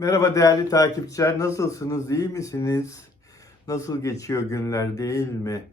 Merhaba değerli takipçiler, nasılsınız, iyi misiniz? Nasıl geçiyor günler değil mi?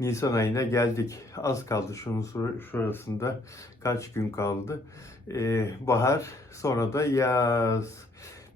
Nisan ayına geldik. Az kaldı şunun şur- şurasında. Kaç gün kaldı? Ee, bahar, sonra da yaz.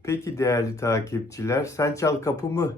Peki değerli takipçiler, Sen Çal Kapımı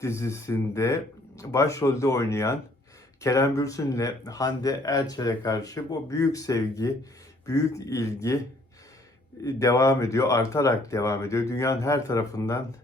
dizisinde başrolde oynayan Kerem Bürsin'le Hande Erçel'e karşı bu büyük sevgi, büyük ilgi devam ediyor, artarak devam ediyor. Dünyanın her tarafından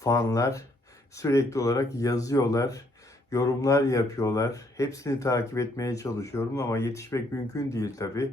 fanlar sürekli olarak yazıyorlar, yorumlar yapıyorlar. Hepsini takip etmeye çalışıyorum ama yetişmek mümkün değil tabii.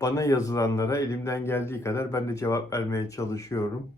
Bana yazılanlara elimden geldiği kadar ben de cevap vermeye çalışıyorum.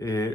Ee,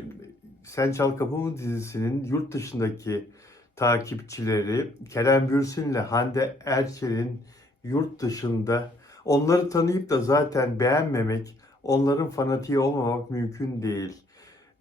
Sen Çal Kapımı dizisinin yurt dışındaki takipçileri Kerem Bürsin'le Hande Erçel'in yurt dışında onları tanıyıp da zaten beğenmemek, onların fanatiği olmamak mümkün değil.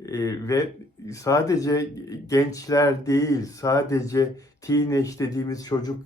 Ee, ve sadece gençler değil, sadece teenage dediğimiz çocuk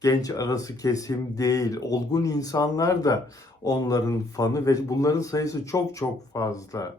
genç arası kesim değil, olgun insanlar da onların fanı ve bunların sayısı çok çok fazla.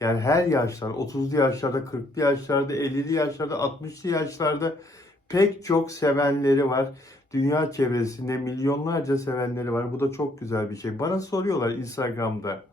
Yani her yaşlar, 30'lu yaşlarda, 40'lı yaşlarda, 50'li yaşlarda, 60'lı yaşlarda pek çok sevenleri var. Dünya çevresinde milyonlarca sevenleri var. Bu da çok güzel bir şey. Bana soruyorlar Instagram'da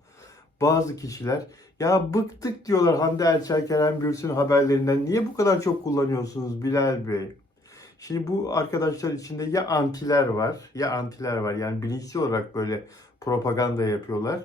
bazı kişiler ya bıktık diyorlar Hande Erçel Kerem Bürsin haberlerinden. Niye bu kadar çok kullanıyorsunuz Bilal Bey? Şimdi bu arkadaşlar içinde ya antiler var ya antiler var. Yani bilinçli olarak böyle propaganda yapıyorlar.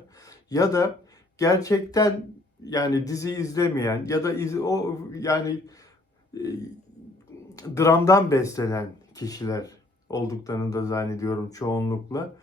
Ya da gerçekten yani dizi izlemeyen ya da iz, o yani e, dramdan beslenen kişiler olduklarını da zannediyorum çoğunlukla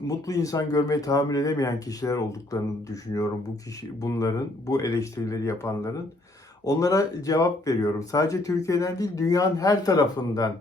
mutlu insan görmeyi tahammül edemeyen kişiler olduklarını düşünüyorum bu kişi bunların bu eleştirileri yapanların onlara cevap veriyorum. Sadece Türkiye'den değil dünyanın her tarafından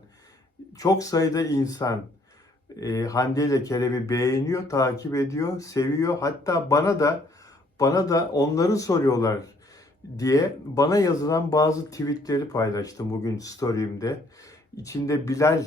çok sayıda insan e, Hande ile Kerem'i beğeniyor, takip ediyor, seviyor. Hatta bana da bana da onları soruyorlar diye bana yazılan bazı tweetleri paylaştım bugün story'imde. İçinde Bilal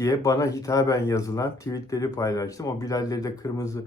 diye bana hitaben yazılan tweetleri paylaştım. O Bilalleri de kırmızı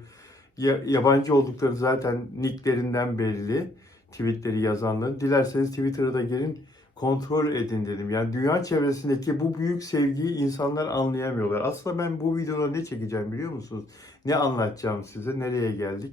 ya- yabancı oldukları zaten nicklerinden belli tweetleri yazanların. Dilerseniz Twitter'a da girin kontrol edin dedim. Yani dünya çevresindeki bu büyük sevgiyi insanlar anlayamıyorlar. Aslında ben bu videoda ne çekeceğim biliyor musunuz? Ne anlatacağım size? Nereye geldik?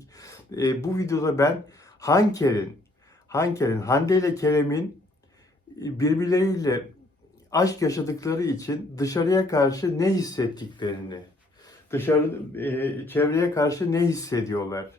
Ee, bu videoda ben Hanker'in Hanker'in Hande ile Kerem'in birbirleriyle aşk yaşadıkları için dışarıya karşı ne hissettiklerini, dışarı e, çevreye karşı ne hissediyorlar?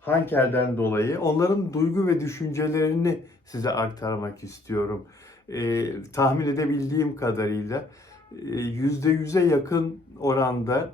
Hanker'den dolayı onların duygu ve düşüncelerini size aktarmak istiyorum. E, tahmin edebildiğim kadarıyla e, yüzde yüze yakın oranda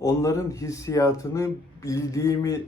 onların hissiyatını bildiğimi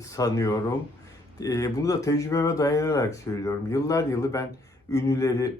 sanıyorum. E, bunu da tecrübeme dayanarak söylüyorum. Yıllar yılı ben ünlüleri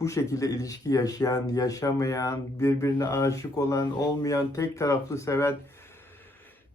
bu şekilde ilişki yaşayan, yaşamayan, birbirine aşık olan, olmayan, tek taraflı seven,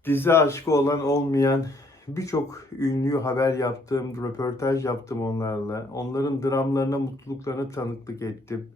dizi aşkı olan, olmayan birçok ünlüyü haber yaptım, röportaj yaptım onlarla. Onların dramlarına, mutluluklarına tanıklık ettim.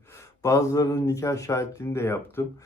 Bazılarının nikah şahitliğini de yaptım.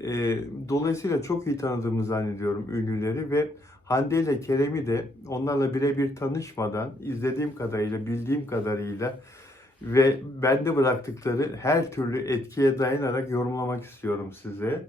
Ee, Dolayısıyla çok iyi tanıdığımı zannediyorum ünlüleri ve Hande ile Kerem'i de onlarla birebir tanışmadan izlediğim kadarıyla, bildiğim kadarıyla ve bende bıraktıkları her türlü etkiye dayanarak yorumlamak istiyorum size.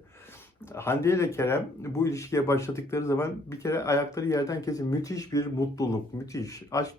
Hande ile Kerem bu ilişkiye başladıkları zaman bir kere ayakları yerden kesin. Müthiş bir mutluluk, müthiş. Aşk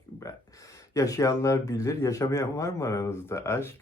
yaşayanlar bilir. Yaşamayan var mı aranızda aşk?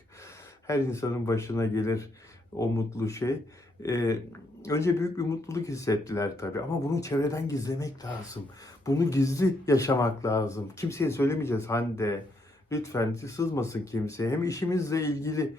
Her insanın başına gelir o mutlu şey. Ee, önce büyük bir mutluluk hissettiler tabii ama bunu çevreden gizlemek lazım. Bunu gizli yaşamak lazım. Kimseye söylemeyeceğiz Hande. Lütfen sızmasın kimseye. Hem işimizle ilgili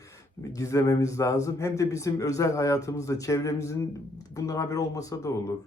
gizlememiz lazım hem de bizim özel hayatımızda çevremizin bundan haber olmasa da olur.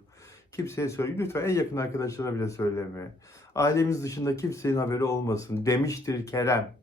Kimseye söyle. Lütfen en yakın arkadaşlara bile söyleme. Ailemiz dışında kimsenin haberi olmasın demiştir Kerem.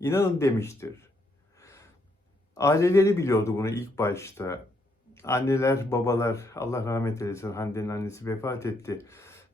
İnanın demiştir. Aileleri biliyordu bunu ilk başta. Anneler, babalar, Allah rahmet eylesin Hande'nin annesi vefat etti.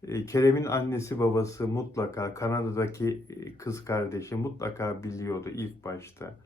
E, Kerem'in annesi babası mutlaka Kanada'daki e, kız kardeşi mutlaka biliyordu ilk başta.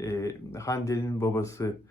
E, Hande'nin babası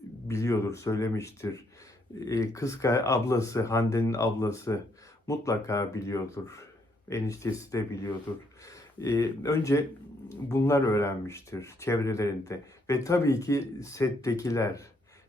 biliyordur, söylemiştir. E, Kız ablası, Hande'nin ablası mutlaka biliyordur. Eniştesi de biliyordur. Önce bunlar öğrenmiştir çevrelerinde. Ve tabii ki settekiler,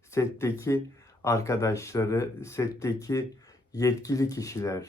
setteki arkadaşları, setteki yetkili kişiler,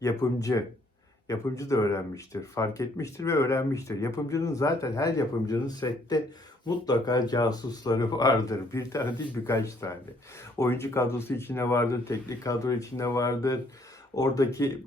yapımcı, yapımcı da öğrenmiştir, fark etmiştir ve öğrenmiştir. Yapımcının zaten her yapımcının sette mutlaka casusları vardır. Bir tane değil birkaç tane. Oyuncu kadrosu içinde vardır, teknik kadro içinde vardır. Oradaki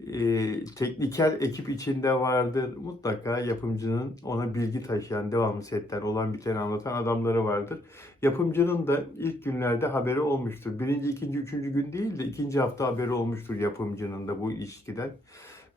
e, tekniker ekip içinde vardır. Mutlaka yapımcının ona bilgi taşıyan, devamlı setten olan biteni anlatan adamları vardır. Yapımcının da ilk günlerde haberi olmuştur. Birinci, ikinci, üçüncü gün değil de ikinci hafta haberi olmuştur yapımcının da bu ilişkiden.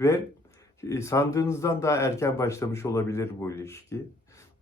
Ve e, sandığınızdan daha erken başlamış olabilir bu ilişki.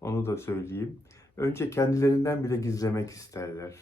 Onu da söyleyeyim. Önce kendilerinden bile gizlemek isterler.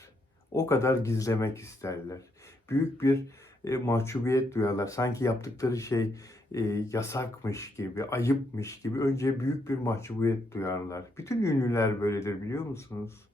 O kadar gizlemek isterler. Büyük bir e, mahcubiyet duyarlar. Sanki yaptıkları şey e, yasakmış gibi, ayıpmış gibi. Önce büyük bir mahcubiyet duyarlar. Bütün ünlüler böyledir biliyor musunuz?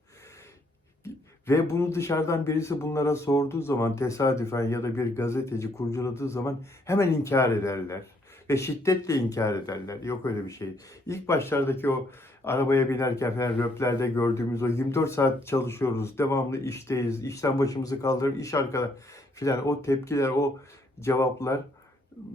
Ve bunu dışarıdan birisi bunlara sorduğu zaman tesadüfen ya da bir gazeteci kurcaladığı zaman hemen inkar ederler. Ve şiddetle inkar ederler. Yok öyle bir şey. İlk başlardaki o arabaya binerken falan röplerde gördüğümüz o 24 saat çalışıyoruz, devamlı işteyiz, işten başımızı kaldırıp iş arkada filan o tepkiler, o cevaplar,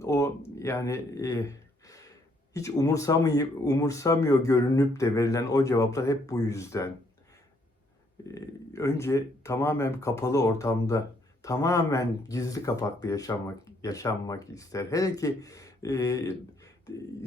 o yani e, hiç umursamıyor, umursamıyor görünüp de verilen o cevaplar hep bu yüzden. E, önce tamamen kapalı ortamda, tamamen gizli kapaklı yaşanmak yaşanmak ister. Hele ki e,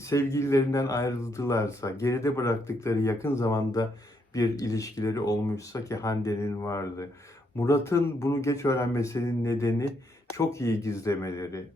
sevgililerinden ayrıldılarsa, geride bıraktıkları yakın zamanda bir ilişkileri olmuşsa ki Hande'nin vardı. Murat'ın bunu geç öğrenmesinin nedeni çok iyi gizlemeleri.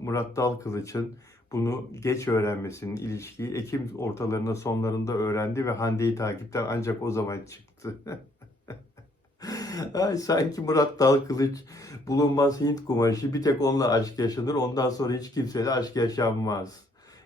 Murat Dalkılıç'ın bunu geç öğrenmesinin ilişkiyi Ekim ortalarında sonlarında öğrendi ve Hande'yi takipten ancak o zaman çıktı. Ay, sanki Murat Dalkılıç bulunmaz Hint kumaşı bir tek onunla aşk yaşanır ondan sonra hiç kimseyle aşk yaşanmaz.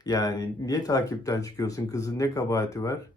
Yani niye takipten çıkıyorsun kızın ne kabahati var?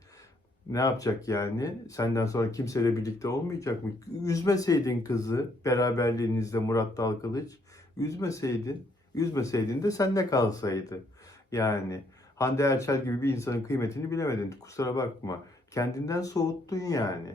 Ne yapacak yani? Senden sonra kimseyle birlikte olmayacak mı? Üzmeseydin kızı beraberliğinizde Murat Dalkılıç. Üzmeseydin. Üzmeseydin de sende kalsaydı. Yani Hande Erçel gibi bir insanın kıymetini bilemedin. Kusura bakma. Kendinden soğuttun yani.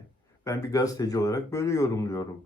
Ben bir gazeteci olarak böyle yorumluyorum.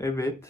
Evet,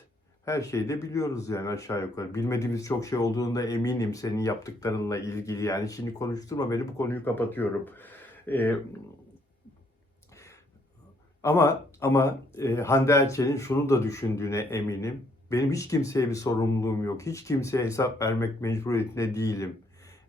her şeyi de biliyoruz yani aşağı yukarı. Bilmediğimiz çok şey olduğunda eminim senin yaptıklarınla ilgili. Yani şimdi konuşturma beni bu konuyu kapatıyorum. Ee, ama ama e, Hande Erçel'in şunu da düşündüğüne eminim. Benim hiç kimseye bir sorumluluğum yok. Hiç kimseye hesap vermek mecburiyetinde değilim.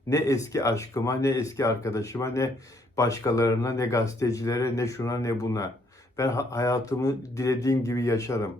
Ne eski aşkıma, ne eski arkadaşıma, ne başkalarına, ne gazetecilere, ne şuna, ne buna. Ben ha- hayatımı dilediğim gibi yaşarım.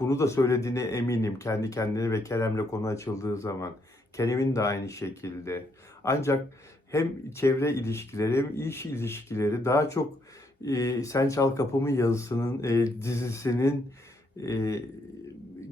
Bunu da söylediğine eminim kendi kendine ve Kerem'le konu açıldığı zaman. Kerem'in de aynı şekilde. Ancak hem çevre ilişkileri hem iş ilişkileri daha çok e, Sen Çal Kapımı yazısının e, dizisinin e,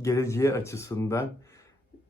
geleceği açısından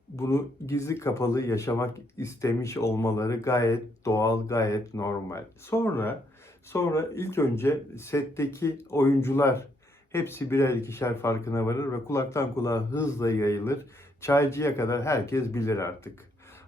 bunu gizli kapalı yaşamak istemiş olmaları gayet doğal, gayet normal. Sonra sonra ilk önce setteki oyuncular hepsi birer ikişer farkına varır ve kulaktan kulağa hızla yayılır. Çaycıya kadar herkes bilir artık.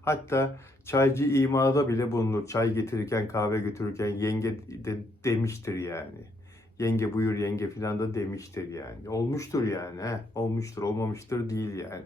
Hatta çaycı imada bile bulunur. Çay getirirken, kahve götürürken yenge de demiştir yani. Yenge buyur yenge filan da demiştir yani. Olmuştur yani. He? Olmuştur, olmamıştır değil yani.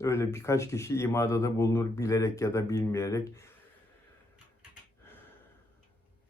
Öyle birkaç kişi imada da bulunur bilerek ya da bilmeyerek.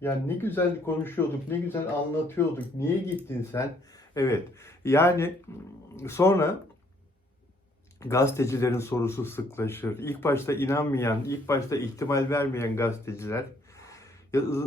Yani ne güzel konuşuyorduk, ne güzel anlatıyorduk. Niye gittin sen? Evet. Yani sonra gazetecilerin sorusu sıklaşır. İlk başta inanmayan, ilk başta ihtimal vermeyen gazeteciler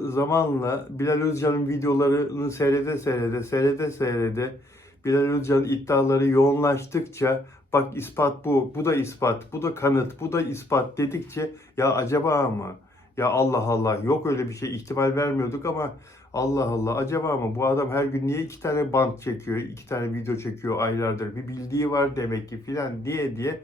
zamanla Bilal Özcan'ın videolarını seyrede seyrede, seyrede seyrede Bilal Özcan'ın iddiaları yoğunlaştıkça bak ispat bu, bu da ispat, bu da kanıt, bu da ispat dedikçe ya acaba mı? Ya Allah Allah yok öyle bir şey ihtimal vermiyorduk ama Allah Allah acaba mı bu adam her gün niye iki tane bant çekiyor, iki tane video çekiyor aylardır bir bildiği var demek ki filan diye diye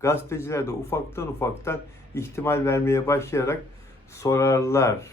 gazeteciler de ufaktan ufaktan ihtimal vermeye başlayarak sorarlar.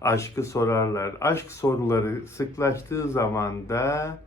Aşkı sorarlar. Aşk soruları sıklaştığı zaman da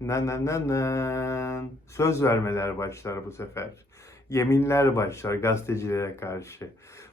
na na na na söz vermeler başlar bu sefer. Yeminler başlar gazetecilere karşı.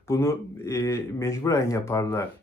Bunu e, mecburen yaparlar.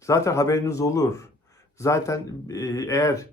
Zaten haberiniz olur. Zaten e, eğer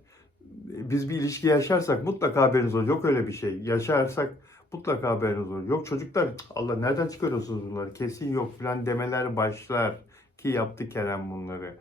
biz bir ilişki yaşarsak mutlaka haberiniz olur. Yok öyle bir şey. Yaşarsak mutlaka haberiniz olur. Yok çocuklar "Cık, Allah nereden çıkarıyorsunuz bunları? Kesin yok falan demeler başlar. Ki yaptı Kerem bunları.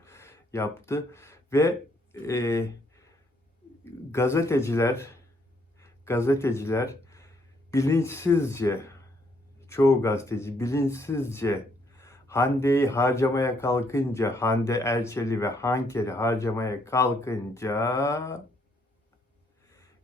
Yaptı. Ve e, gazeteciler gazeteciler bilinçsizce çoğu gazeteci bilinçsizce Hande'yi harcamaya kalkınca Hande Erçel'i ve Hanker'i harcamaya kalkınca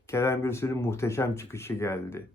Kerem Bürsin'in muhteşem çıkışı geldi.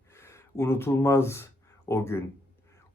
Unutulmaz o gün.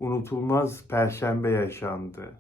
Unutulmaz perşembe yaşandı.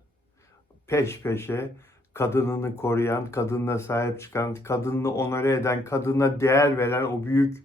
Peş peşe kadınını koruyan, kadınına sahip çıkan, kadınını onore eden, kadına değer veren o büyük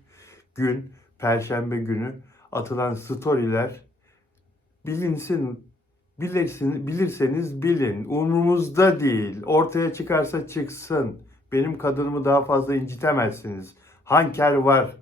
gün, perşembe günü atılan storyler bilinsin, bilirsin, bilirseniz bilin. Umrumuzda değil. Ortaya çıkarsa çıksın. Benim kadınımı daha fazla incitemezsiniz. Hanker var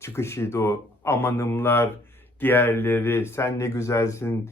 çıkışıydı o. Amanımlar, diğerleri, sen ne güzelsin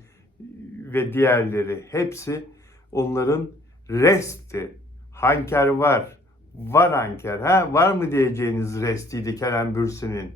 ve diğerleri. Hepsi onların restti. Hanker var. Var Hanker. Ha? Var mı diyeceğiniz restiydi Kerem Bürsin'in.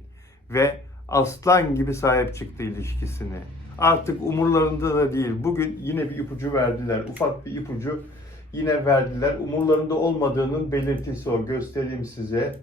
Ve aslan gibi sahip çıktı ilişkisine. Artık umurlarında da değil. Bugün yine bir ipucu verdiler. Ufak bir ipucu yine verdiler. Umurlarında olmadığının belirtisi o. Göstereyim size.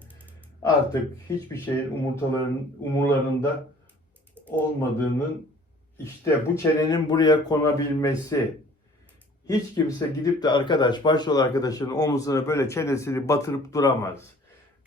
Artık hiçbir şeyin umurtaların, umurlarında olmadığının işte bu çenenin buraya konabilmesi. Hiç kimse gidip de arkadaş, başrol arkadaşının omuzuna böyle çenesini batırıp duramaz.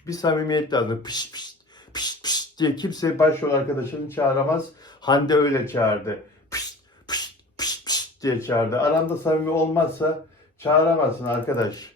Bir samimiyet lazım. Pişt pişt, pişt pişt diye kimse başrol arkadaşını çağıramaz. Hande öyle çağırdı. Pişt pişt pişt pişt diye çağırdı. Aranda samimi olmazsa çağıramazsın arkadaş.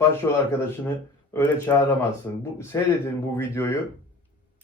Başrol arkadaşını öyle çağıramazsın. Bu, seyredin bu videoyu.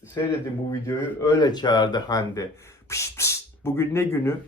Seyredin bu videoyu. Öyle çağırdı Hande. Pişt pişt. Bugün ne günü?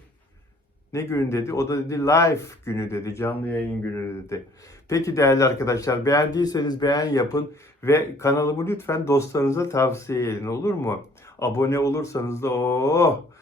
Ne günü dedi? O da dedi live günü dedi. Canlı yayın günü dedi. Peki değerli arkadaşlar beğendiyseniz beğen yapın ve kanalımı lütfen dostlarınıza tavsiye edin olur mu? Abone olursanız da oh,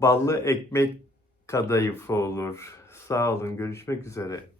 ballı ekmek kadayıfı olur. Sağ olun görüşmek üzere.